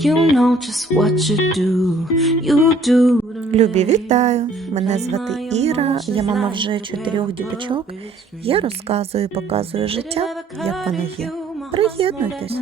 You know just what you do. You do. Любі, вітаю! Мене звати Іра, я мама вже чотирьох діточок. Я розказую і показую життя, як воно є. Приєднуйтесь.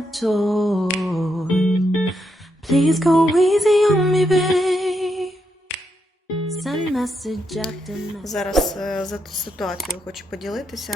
Please go easy on me, babe. Send message after message. Зараз е, за ту ситуацію хочу поділитися.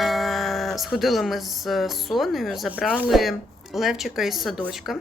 Е, Сходили ми з Сонею, забрали Левчика із садочка.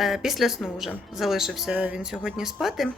Е, Після сну вже залишився він сьогодні спати.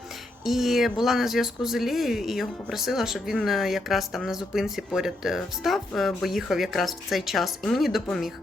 І була на зв'язку з Ілією і його попросила, щоб він е, якраз там на зупинці поряд е, встав, бо їхав якраз в цей час, і мені допоміг.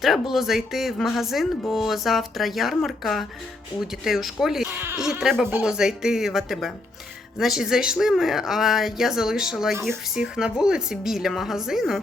Треба було зайти в магазин, бо завтра ярмарка у дітей у школі, і треба було зайти в АТБ. Значить, зайшли ми, а я залишила їх всіх на вулиці біля магазину.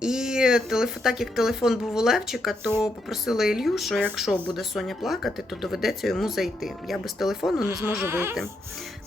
І телеф... так як телефон був у Левчика, то попросила Ілью, що якщо буде Соня плакати, то доведеться йому зайти. Я без телефону не зможу вийти.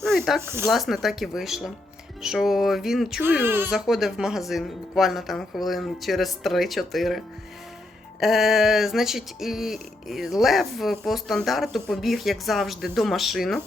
Ну і так, власне, так і вийшло. Що він чую, заходив в магазин буквально там хвилин через 3-4. Е, значить, і Лев по стандарту побіг, як завжди, до машинок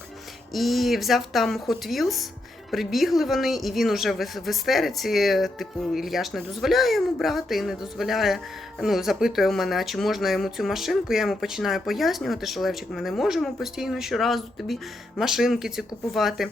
і взяв там Hot Wheels. Прибігли вони, і він уже в істериці, типу, Ільяш не дозволяє йому брати і не дозволяє, ну, запитує у мене, а чи можна йому цю машинку. Я йому починаю пояснювати, що Левчик, ми не можемо постійно щоразу тобі машинки ці купувати.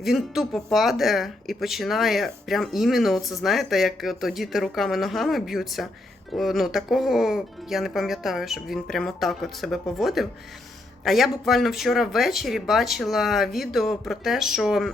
Він тупо падає і починає прям іменно, це знаєте, як то діти руками ногами б'ються. Ну, такого я не пам'ятаю, щоб він прямо так от себе поводив. А я буквально вчора ввечері бачила відео про те, що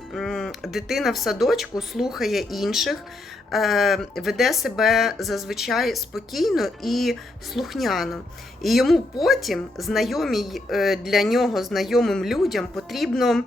дитина в садочку слухає інших, е, веде себе зазвичай спокійно і слухняно. І йому потім знайомій е, для нього знайомим людям потрібно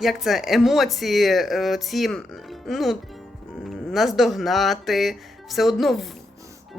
як це, емоції е, ці ну, наздогнати, все одно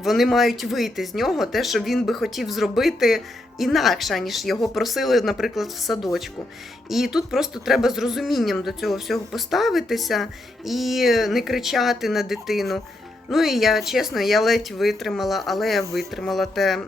вони мають вийти з нього те, що він би хотів зробити інакше, ніж його просили, наприклад, в садочку. І тут просто треба з розумінням до цього всього поставитися і не кричати на дитину. Ну і я чесно, я ледь витримала, але я витримала те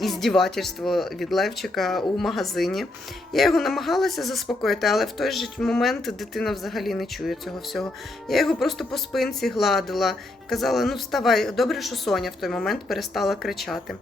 іздівательство від Левчика у магазині. Я його намагалася заспокоїти, але в той же момент дитина взагалі не чує цього всього. Я його просто по спинці гладила, казала: ну вставай, добре, що Соня в той момент перестала кричати.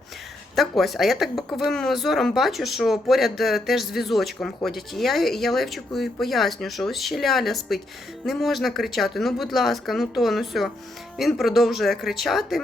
Так ось, а я так боковим зором бачу, що поряд е, теж з візочком ходять. І я, Левчику і поясню, що ось ще ляля спить, не можна кричати, ну будь ласка, ну то, ну сьо. Він продовжує кричати.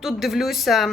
Тут дивлюся,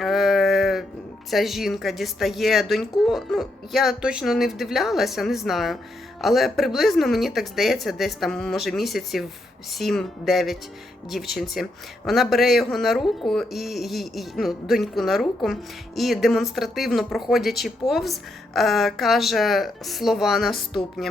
е, ця жінка дістає доньку. Ну, я точно не вдивлялася, не знаю. Але приблизно мені так здається, десь там, може, місяців 7-9 дівчинці. Вона бере його на руку і, їй- і ну, доньку на руку, і демонстративно проходячи повз, е, каже слова наступні: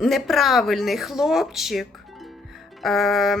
неправильний хлопчик. Е,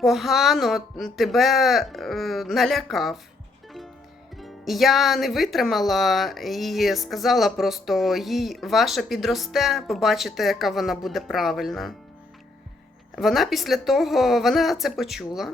погано тебе е, налякав. Я не витримала і сказала просто їй, ваша підросте, побачите, яка вона буде правильна. Вона після того, вона це почула.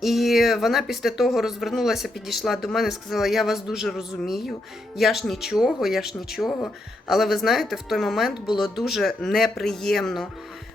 І вона після того розвернулася, підійшла до мене і сказала: Я вас дуже розумію, я ж нічого, я ж нічого. Але ви знаєте, в той момент було дуже неприємно.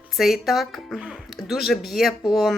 Це і так дуже б'є по,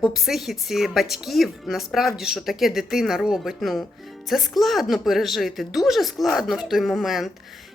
по психіці батьків, насправді, що таке дитина робить. Ну, це складно пережити, дуже складно в той момент.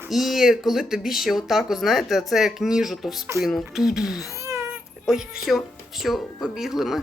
І коли тобі ще отак, от, знаєте, це як ніжу то в спину. Туду. Ой, все, все, побігли ми.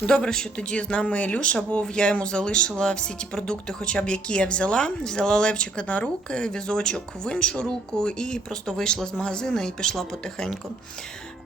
Добре, що тоді з нами Ілюша був. Я йому залишила всі ті продукти, хоча б які я взяла. Взяла Левчика на руки, візочок в іншу руку і просто вийшла з магазину і пішла потихеньку.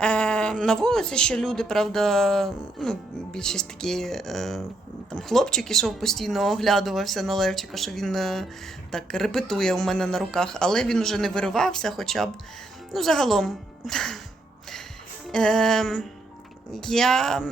Е, на вулиці ще люди, правда, ну, більшість такі е, там хлопчик ішов постійно оглядувався на Левчика, що він е, так репетує у мене на руках, але він вже не виривався, хоча б ну, загалом. Я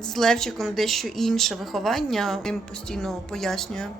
з Левчиком дещо інше виховання. Їм постійно пояснюю.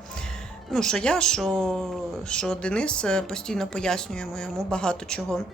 Ну, що я, що, що Денис постійно пояснюємо йому багато чого.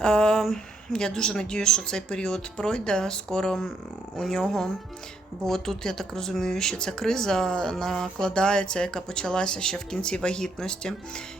Е, Я дуже надію, що цей період пройде скоро у нього. Бо тут я так розумію, що ця криза накладається, яка почалася ще в кінці вагітності.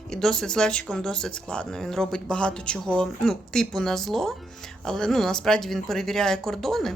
І досить з Левчиком досить складно. Він робить багато чого, ну, типу на зло, але ну, насправді він перевіряє кордони.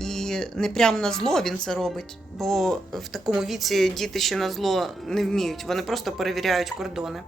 І не прямо на зло він це робить, бо в такому віці діти ще на зло не вміють. Вони просто перевіряють кордони.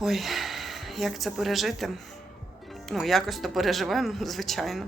Ой, як це пережити? Ну, якось то переживемо, звичайно.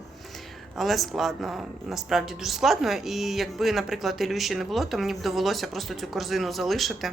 Але складно, насправді дуже складно. І якби, наприклад, Ілюші не було, то мені б довелося просто цю корзину залишити,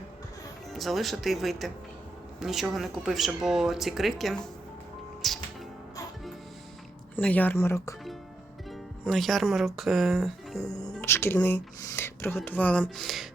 залишити і вийти. Нічого не купивши, бо ці крики. На ярмарок. На ярмарок е, шкільний приготувала.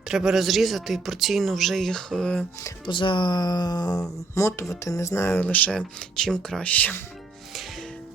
Треба розрізати і порційно вже їх е, позамотувати. Не знаю лише чим краще.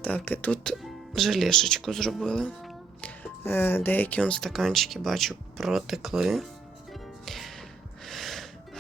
Так, і тут желешечку зробили. Е, Деякі он стаканчики, бачу, протекли.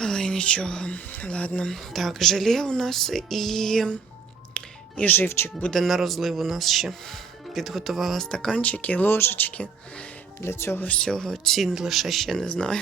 Але нічого. Ладно. Так, желе у нас і, і живчик буде на розлив у нас ще. Підготувала стаканчики, ложечки. Для цього всього цін лише ще не знаю.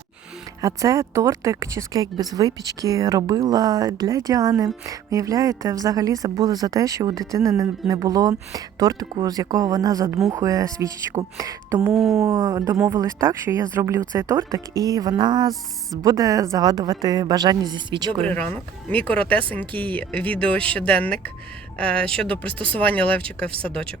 А це тортик чизкейк без випічки робила для Діани. Уявляєте, взагалі забула за те, що у дитини не- не було тортику, з якого вона задмухує свічечку. Тому домовились так, що я зроблю цей тортик, і вона буде загадувати бажання зі свічкою. Добрий ранок. Мій коротесенький відеощоденник е, щодо пристосування Левчика в садочок.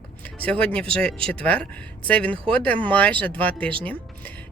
Сьогодні вже четвер. Це він ходить майже два тижні.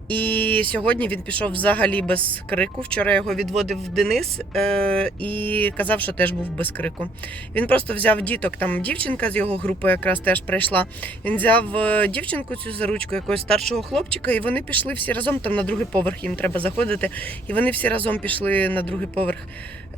І сьогодні він пішов взагалі без крику. Вчора його відводив Денис е, і казав, що теж був без крику. Він просто взяв діток, там дівчинка з його групи якраз теж прийшла. Він взяв е, дівчинку цю за ручку якогось старшого хлопчика, і вони пішли всі разом. Там на другий поверх їм треба заходити. І вони всі разом пішли на другий поверх.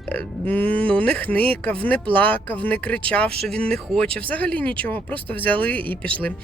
Е, Ну, не хникав, не плакав, не кричав, що він не хоче. Взагалі нічого, просто взяли і пішли.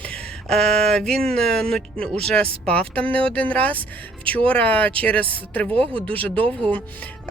Е, він е, ну, уже спав там не один раз. Вчора через тривогу дуже довго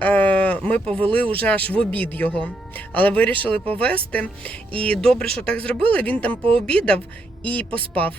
е, ми повели уже аж в обід його. Але вирішили повести. І добре, що так зробили. Він там пообідав і поспав.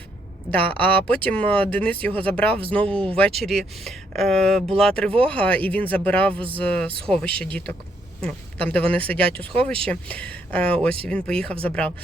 Да, а потім е, Денис його забрав знову ввечері. Е, була тривога, і він забирав з сховища діток. Ну, там, де вони сидять у сховищі. Е, ось він поїхав, забрав.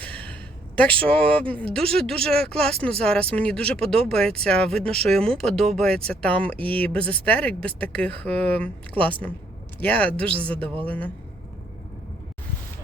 Так що дуже-дуже класно зараз. Мені дуже подобається. Видно, що йому подобається там і без істерик, без таких е, класно. Я дуже задоволена.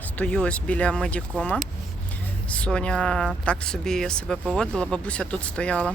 Стою ось біля медікома. Соня так собі себе поводила, бабуся тут стояла.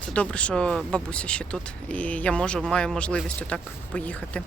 Це добре, що бабуся ще тут, і я можу, маю можливість отак поїхати.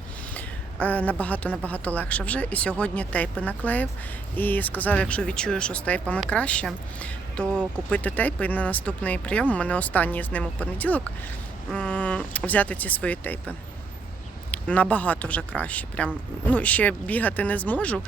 Е, Набагато набагато легше вже. І сьогодні тейпи наклеїв. І сказав, якщо відчую, що з тейпами краще, то купити тейпи на наступний прийом, у мене останній з ним у понеділок, взяти ці свої тейпи. Набагато вже краще. Прям, ну, ще бігати не зможу,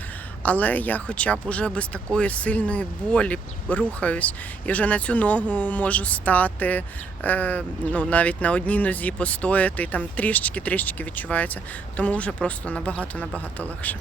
але я хоча б уже без такої сильної болі рухаюсь. І вже на цю ногу можу стати, е, ну, навіть на одній нозі постояти, і там трішечки-трішечки відчувається. Тому вже просто набагато-набагато легше.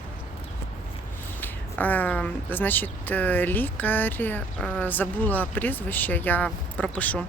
Е, значить, е, лікар е, забула прізвище, я пропишу.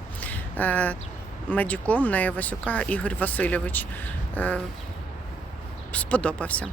Е, медиком на Івасюка Ігор Васильович. Е, сподобався.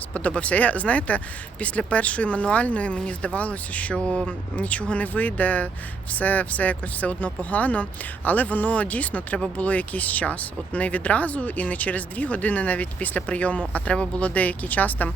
Сподобався. Я знаєте, після першої мануальної мені здавалося, що нічого не вийде, все, все якось все одно погано. Але воно дійсно треба було якийсь час. От не відразу і не через дві години навіть після прийому, а треба було деякий час там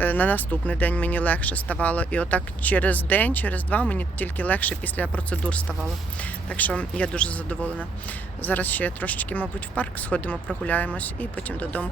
е, на наступний день мені легше ставало. І отак через день, через два мені тільки легше після процедур ставало. Так що я дуже задоволена. Зараз ще трошечки, мабуть, в парк сходимо, прогуляємось і потім додому.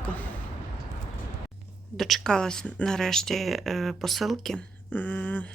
Дочекалась нарешті е, посилки.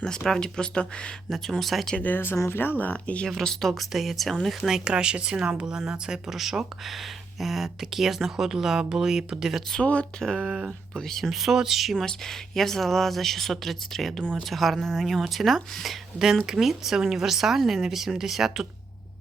Насправді просто на цьому сайті, де я замовляла, Євросток, здається, у них найкраща ціна була на цей порошок. Е, Такі я знаходила були і по 900, е, по 800 з чимось. Я взяла за 633. Я думаю, це гарна на нього ціна. Денкміт це універсальний на 80, тут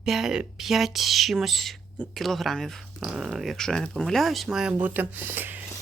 5, 5 з чимось кілограмів, якщо я не помиляюсь, має бути.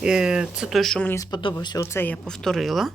Е, Це той, що мені сподобався. Оце я повторила.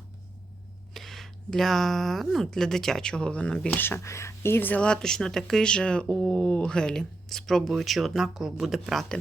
для, ну, для дитячого воно більше. І взяла точно такий же у гелі, спробую, чи однаково буде прати.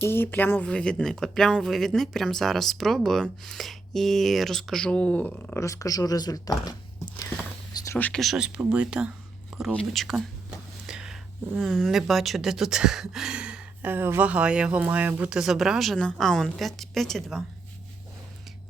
І плямовий відник. От плямовий відник прямо зараз спробую і розкажу, розкажу результат. Трошки щось побита коробочка. Не бачу, де тут вага його має бути зображена. А, он 5, 5,2.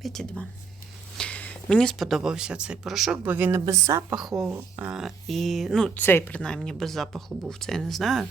5,2. Мені сподобався цей порошок, бо він і без запаху, е, і, ну, цей принаймні без запаху був, цей не знаю.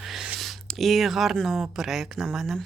І гарно пере, як на мене.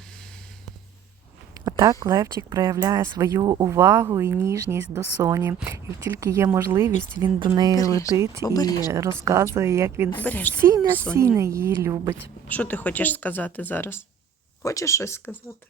Отак Левчик проявляє свою увагу і ніжність до Соні. Як тільки є можливість, він до неї летить і розказує, як він сильно її любить. Що ти хочеш сказати зараз? Хочеш щось сказати?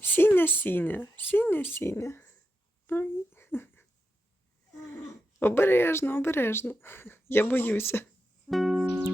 Сіня, сіня, сіня, сіня. Обережно, обережно. Я боюся.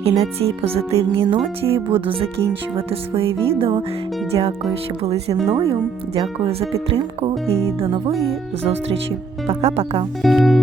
І на цій позитивній ноті буду закінчувати своє відео. Дякую, що були зі мною. Дякую за підтримку і до нової зустрічі. Пока-пока.